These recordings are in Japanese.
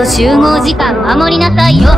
と集合時間守りなさいよ。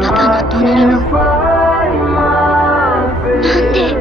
パパの隣の。なんで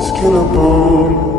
？Skin up on